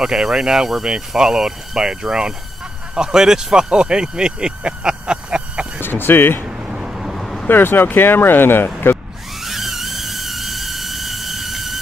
Okay, right now we're being followed by a drone. Oh, it is following me. As you can see, there's no camera in it.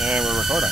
And we're recording.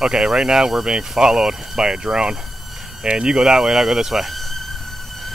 Okay, right now we're being followed by a drone. And you go that way and I go this way.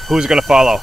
Who's gonna follow?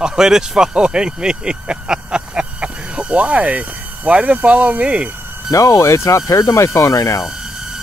You. Oh, it is following me. Why? Why did it follow me? No, it's not paired to my phone right now.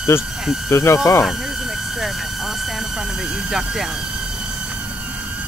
There's there's no Hold phone. on, here's an experiment. I'll stand in front of it. You duck down.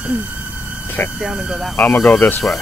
Okay. Duck down and go that way. I'm gonna go this way.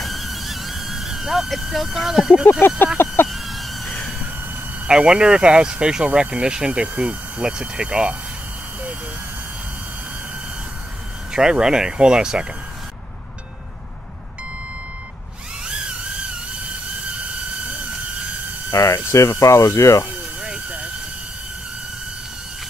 no, it still followed you. I wonder if it has facial recognition to who lets it take off. Maybe. Try running. Hold on a second. All right, see if it follows you.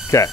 Okay.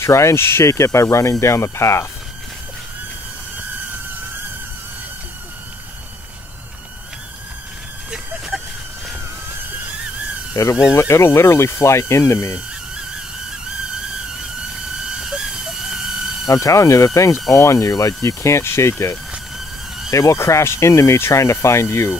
Try and shake it by running down the path. It will it'll literally fly into me. I'm telling you, the thing's on you, like you can't shake it. It will crash into me trying to find you.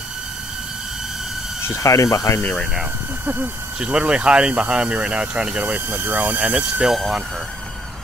She's hiding behind me right now. She's literally hiding behind me right now trying to get away from the drone and it's still on her.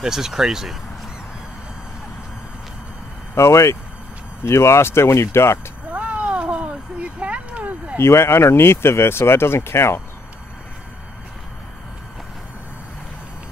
This is crazy. Oh wait, you lost it when you ducked. Oh, so you can lose it. You went underneath of it, so that doesn't count.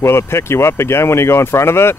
Will it pick you up again when you go in front of it?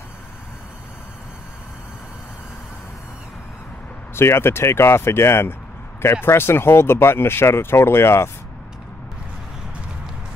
So you have to take off again. Okay, Yeah. press and hold the button to shut it totally off.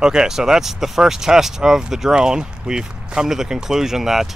Okay, so that's the first test of the drone. We've come to the conclusion that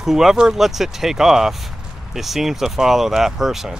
whoever lets it take off, it seems to follow that person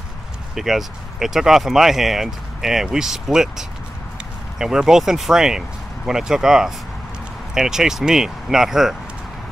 because it took off in my hand and we split and we are both in frame when it took off and it chased me not her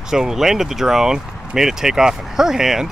so landed the drone made it take off in her hand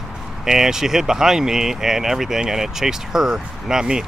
and she hid behind me and everything and it chased her not me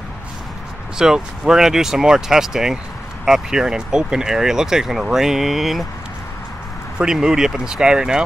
so we're going to do some more testing up here in an open area. It looks like it's to rain. Pretty moody up in the sky right now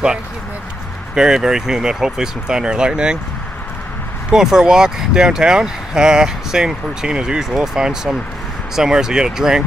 But- very humid. very very humid. Hopefully some thunder and lightning. Going for a walk downtown. Uh, same routine as usual. Find some somewhere to get a drink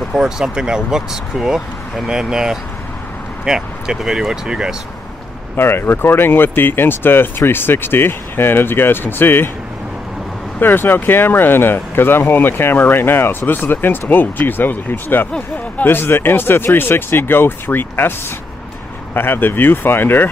record something that looks cool and then uh, yeah get the video out to you guys. All right recording with the insta 360 and as you guys can see there's no camera in it because i'm holding the camera right now so this is the insta whoa geez that was a huge step this is the insta 360 go 3s i have the viewfinder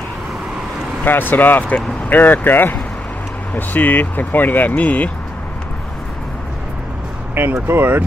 pass it off to Erica, and she can point it at me and record.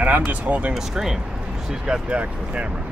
And I'm just holding the screen. She's got the actual camera.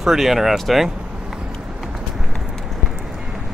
Pretty interesting.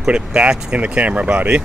Put it back in the camera body.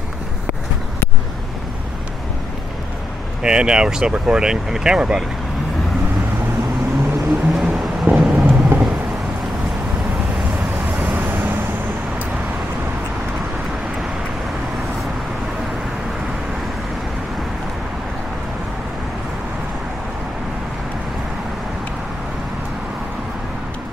And now we're still recording in the camera body.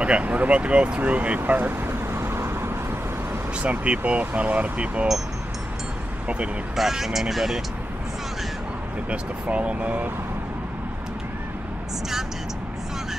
Okay, we're about to go through a park. There's some people, not a lot of people. Hopefully doesn't crash into anybody. Hit this to follow mode. Standard. Follow.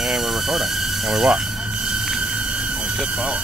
And we're recording. And we walk. And we should follow.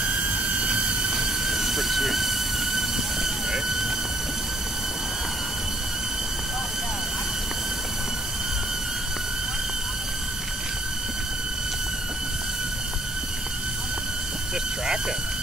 It's pretty sweet. Right? Just tracking.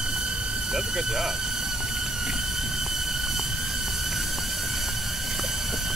Does a good job.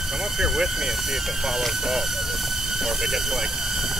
Come up here with me and see if it follows both. Or if it gets like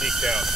peeked out.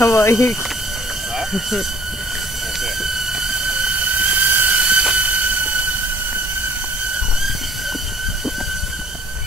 well, you, That's it.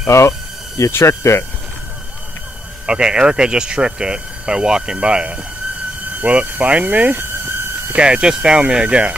Oh, you tricked it. Okay, Erica just tricked it by walking by it. Will it find me? Okay, it just found me again.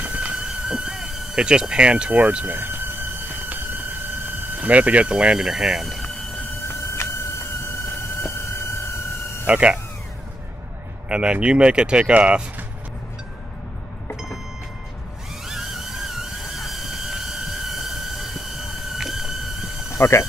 It just panned towards me. You might have to get to land in your hand. Okay. And then you make it take off. Okay.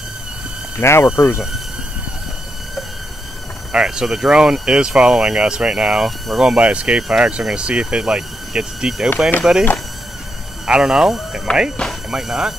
Now we're cruising. All right, so the drone is following us right now. We're going by a skate park, so we're gonna see if it like gets deked out by anybody. I don't know. It might. It might not.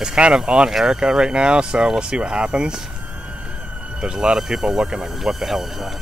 It's kind of on Erica right now, so we'll see what happens. There's a lot of people looking like, what the hell is that?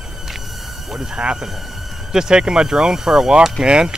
What is happening? Just taking my drone for a walk, man.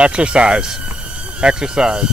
Exercise. Exercise.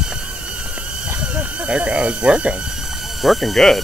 There goes. Working. Working good.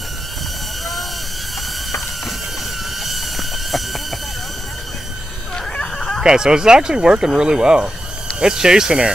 Okay, so it's actually working really well. It's chasing her.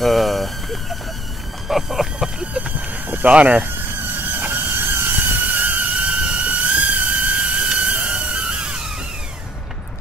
uh, it's on her.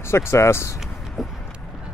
Success.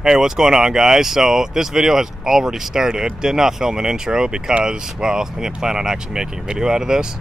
Hey, what's going on, guys? So, this video has already started. Did not film an intro because, well, I didn't plan on actually making a video out of this.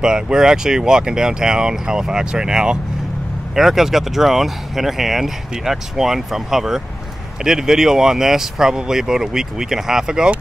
But we're actually walking downtown Halifax right now. Erica's got the drone in her hand, the X1 from Hover. I did a video on this probably about a week, a week and a half ago,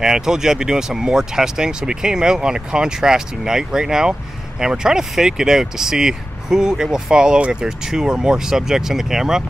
and I told you I'd be doing some more testing. So we came out on a contrasty night right now, and we're trying to fake it out to see who it will follow if there's two or more subjects in the camera.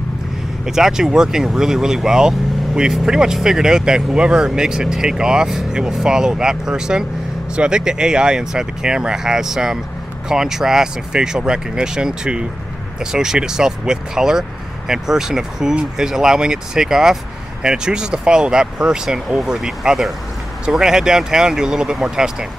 It's actually working really, really well. We've pretty much figured out that whoever makes it take off, it will follow that person. So I think the AI inside the camera has some contrast and facial recognition to associate itself with color and person of who is allowing it to take off. And it chooses to follow that person over the other. So we're gonna head downtown and do a little bit more testing.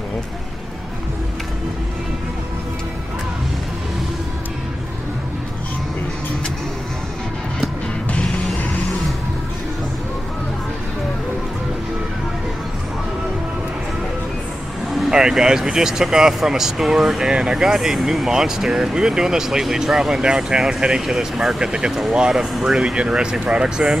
All right, guys, we just took off from a store and I got a new monster. We've been doing this lately, traveling downtown, heading to this market that gets a lot of really interesting products in.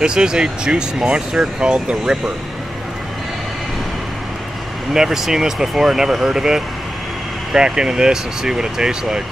This is a juice monster called the Ripper. I've Never seen this before, never heard of it. Crack into this and see what it tastes like.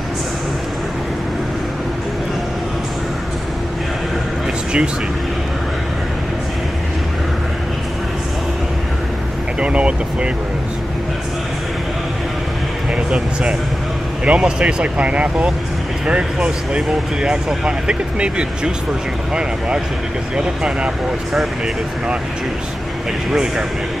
almost tastes like pineapple. It's very close labeled to the actual pineapple. I think it's maybe a juice version of the pineapple actually, because the other pineapple is carbonated, it's not juice. Like it's really carbonated.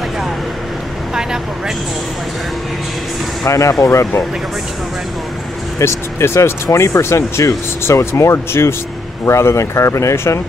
Like a pineapple Red Bull flavor. Pineapple Red Bull. Like original. It's, it says 20% juice, so it's more juice rather than carbonation.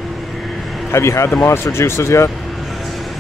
Have you had the monster juices yet?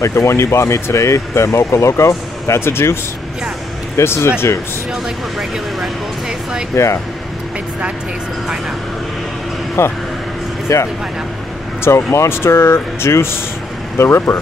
Like the one you bought me today, the Mango Loco? That's a juice? Yeah. This is a juice. You know, like what regular Red Bull tastes like? Yeah. It's that taste with pineapple. Huh. It's Yeah. pineapple. So Monster Juice the Ripper.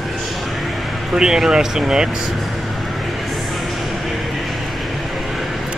Pretty interesting mix.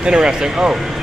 Interesting. Oh.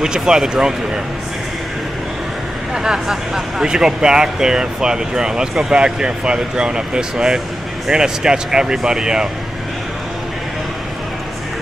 We should fly the drone through here. we should go back there and fly the drone. Let's go back here and fly the drone up this way. We're gonna sketch everybody out.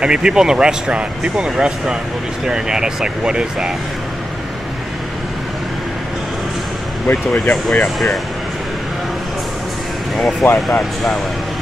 I mean, people in the restaurant, people in the restaurant will be staring at us like, what is that? Wait till we get way up here. And we'll fly it back to that way.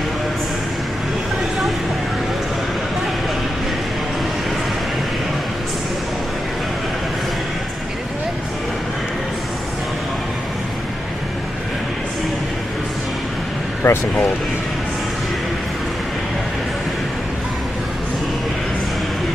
Press and hold.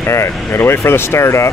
All right, gotta wait for the start up.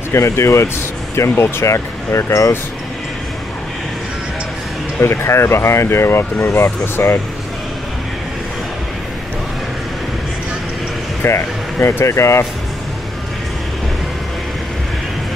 It's gonna do its gimbal check. There it goes. There's a car behind you. We'll have to move off to the side. Okay, gonna take off.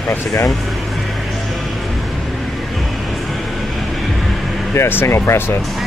Press again. Yeah, single press it.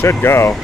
Should go.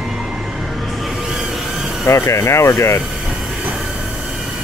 Okay, now we're good.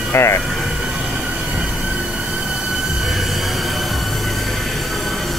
All right.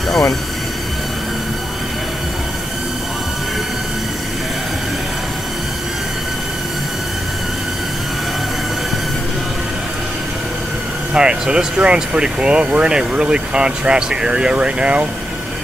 Going. All right, so this drone's pretty cool. We're in a really contrasty area right now.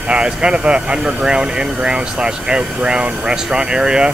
Uh, it's kind of an underground, in-ground slash outground restaurant area.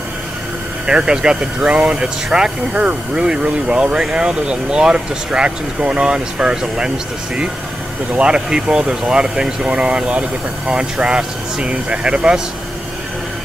Erica's got the drone. It's tracking her really, really well right now. There's a lot of distractions going on as far as a lens to see. There's a lot of people. There's a lot of things going on. A lot of different contrasts and scenes ahead of us,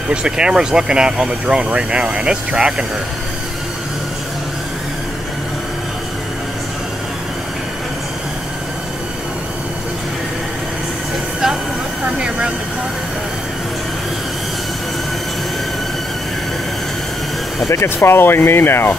which the camera's looking at on the drone right now, and it's tracking her. it. It's stuff to look from here around the corner. I think it's following me now.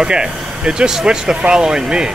Okay, it just switched to following me.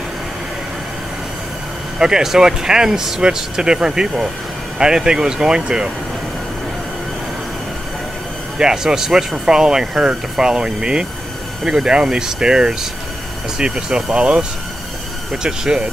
Okay, so it can switch to different people. I didn't think it was going to. Yeah, so it switched from following her to following me. I'm gonna go down these stairs and see if it still follows, which it should.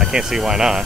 I can't see why not.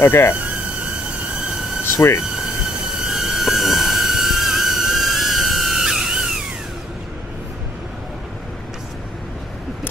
Okay. Sweet.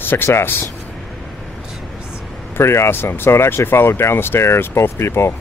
Success. Pretty awesome. So it actually followed down the stairs, both people.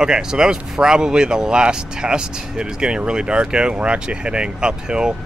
Okay, so that was probably the last test. It is getting really dark out, and we're actually heading uphill.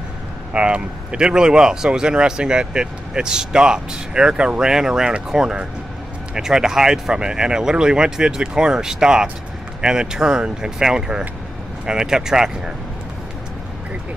Um, it did really well. So it was interesting that it it stopped. Erica ran around a corner and tried to hide from it, and it literally went to the edge of the corner, stopped, and then turned and found her, and then kept tracking her Creepy.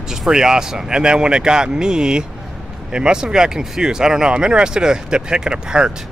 which is pretty awesome. And then when it got me, it must have got confused. I don't know. I'm interested to, to pick it apart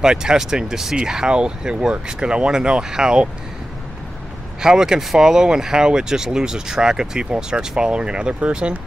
by testing to see how it works because I want to know how how it can follow and how it just loses track of people and starts following another person.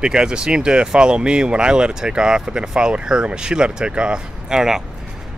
Because it seemed to follow me when I let it take off, but then it followed her when she let it take off. I don't know.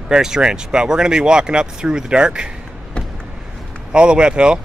Very strange. But we're going to be walking up through the dark, all the way uphill.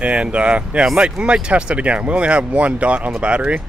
And uh, yeah, might we might test it again. We only have one dot on the battery,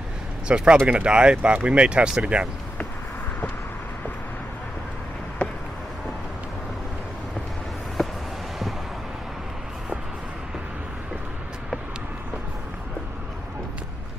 so it's probably going to die. But we may test it again.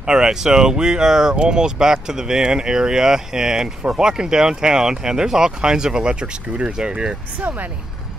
All right, so we are almost back to the van area, and we're walking downtown, and there's all kinds of electric scooters out here. So many.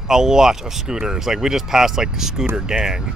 A lot of scooters. Like we just passed like the scooter gang.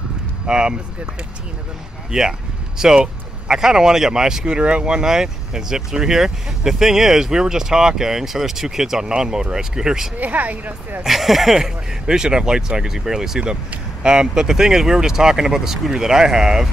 Um, There's a good 15 of them. yeah. So I kind of want to get my scooter out one night and zip through here. The thing is, we were just talking, so there's two kids on non-motorized scooters. Yeah, you don't see that. they should have lights on because you barely see them. Um, but the thing is, we were just talking about the scooter that I have,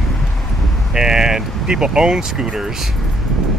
and people own scooters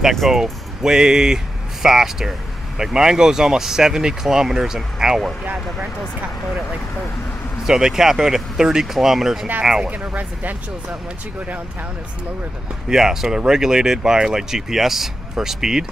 that go way faster. Like mine goes almost 70 kilometers an hour. yeah, the rentals cap out at like 30. So they cap out at 30 kilometers And an that's hour. like in a residential zone. Once you go downtown, it's lower than that. Yeah, so they're regulated by like GPS for speed.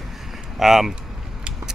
Um,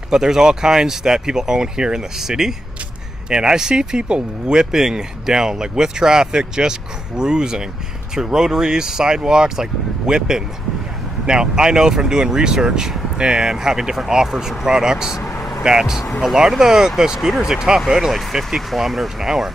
but there's all kinds that people own here in the city. And I see people whipping down, like with traffic, just cruising through rotaries, sidewalks, like whipping. Now, I know from doing research and having different offers for products that a lot of the, the scooters they top out at like 50 kilometers an hour.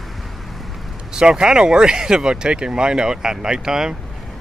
So I'm kind of worried about taking mine out at nighttime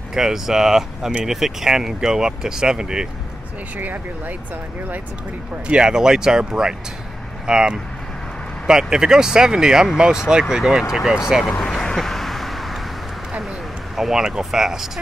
because, uh, I mean, if it can go up to 70, So make sure you have your lights on. Your lights are pretty bright. yeah, the lights are bright. Um, but if it goes 70, I'm most likely going to go 70. I want to go fast.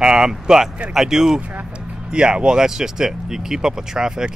Um, but I do, traffic. yeah, well, that's just it. You keep up with traffic.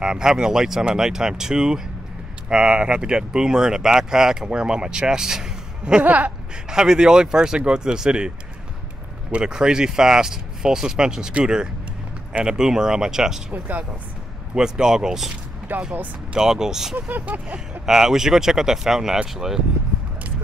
Um, having the lights on at nighttime too. Uh, I'd have to get Boomer in a backpack and wear them on my chest. I'd be the only person going through the city with a crazy fast, full suspension scooter and a Boomer on my chest With goggles. with goggles. Doggles. Doggles. uh, we should go check out that fountain actually.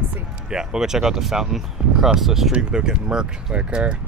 Let's see. Yeah, we'll go check out the fountain across the street without getting murked by a car.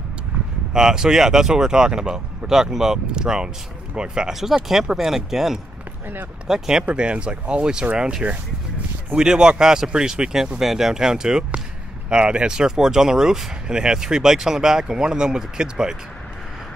Uh, so yeah, that's what we're talking about. We're talking about drones going fast. There's that camper van again. I know. That camper van's like always around here. We did walk past a pretty sweet camper van downtown too. Uh, they had surfboards on the roof, and they had three bikes on the back, and one of them was a kid's bike.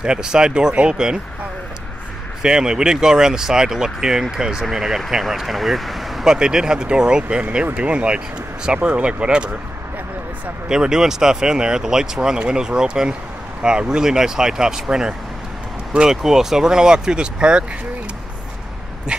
They had the side door open. Oh, Family. We didn't go around the side to look in because I mean I got a camera. It's kind of weird, but they did have the door open, and they were doing like supper or like whatever. definitely suffering. They were doing stuff in there. The lights were on, the windows were open. Uh, really nice high top sprinter. Really cool. So we're gonna walk through this park,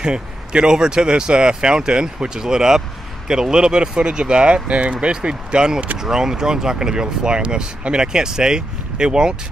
get over to this uh, fountain, which is lit up, get a little bit of footage of that, and we're basically done with the drone. The drone's not gonna be able to fly on this. I mean, I can't say it won't,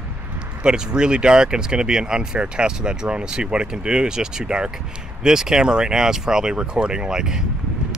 but it's really dark and it's gonna be an unfair test of that drone to see what it can do. It's just too dark. This camera right now is probably recording like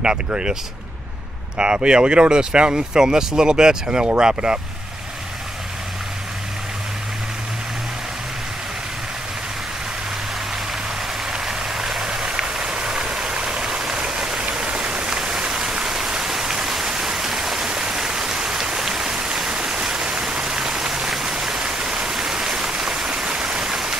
not the greatest. Uh, but yeah, we'll get over to this fountain, film this a little bit, and then we'll wrap it up.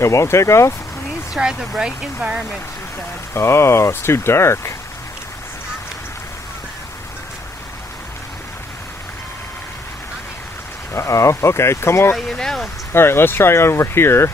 It won't take off? Please try the right environment, she said. Oh, it's too dark. Uh oh. Okay, come over. you know? All right, let's try over here.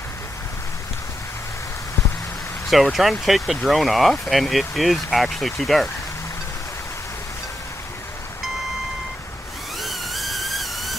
So we're trying to take the drone off, and it is actually too dark.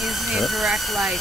Gives me a direct light.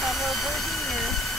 Come over here.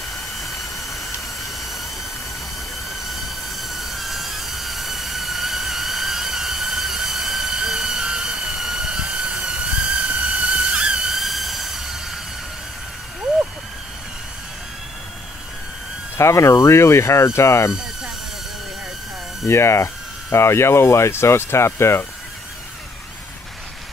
It's having a really hard time. It's having a really hard time. Yeah. Uh, yellow light, so it's tapped out.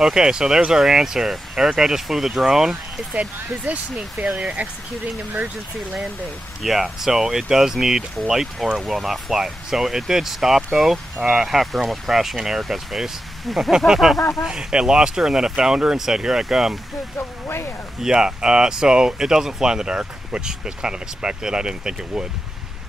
Okay, so there's our answer. Erica just flew the drone. It said positioning failure, executing emergency landing. Yeah, so it does need light or it will not fly. So it did stop though, uh, after almost crashing in Erica's face. it lost her and then it found her and said, Here I come. It's a wham. Yeah, uh, so it doesn't fly in the dark, which is kind of expected. I didn't think it would.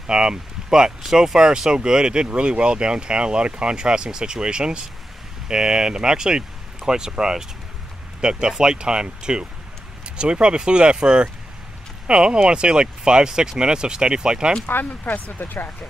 Um, but so far, so good. It did really well downtown, a lot of contrasting situations. And I'm actually quite surprised that the Yeah. flight time, too. So we probably flew that for oh, I want to say like five, six minutes of steady flight time. I'm impressed with the tracking.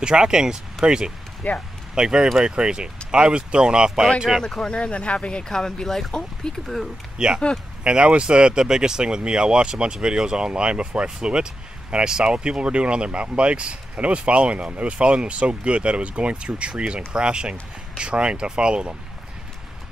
The tracking's crazy, Yeah. like very, very crazy. I was thrown off by Going it too. around the corner and then having it come and be like, oh, peekaboo. Yeah, and that was the the biggest thing with me. I watched a bunch of videos online before I flew it, and I saw what people were doing on their mountain bikes, and it was following them. It was following them so good that it was going through trees and crashing, trying to follow them.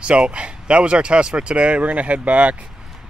So that was our test for today. We're gonna head back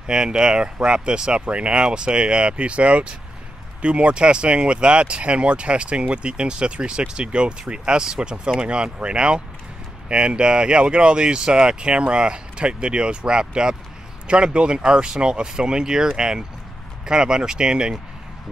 and uh, wrap this up right now. We'll say uh, peace out. Do more testing with that and more testing with the Insta360 Go 3S, which I'm filming on right now. And uh, yeah, we'll get all these uh, camera type videos wrapped up. trying to build an arsenal of filming gear and kind of understanding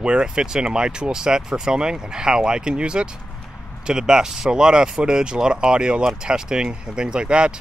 where it fits into my tool set for filming and how I can use it to the best. So a lot of footage, a lot of audio, a lot of testing and things like that.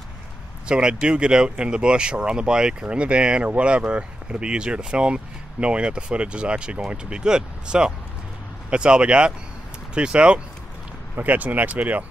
So when I do get out in the bush or on the bike or in the van or whatever, it'll be easier to film knowing that the footage is actually going to be good. So that's all we got. Peace out. I'll catch you in the next video.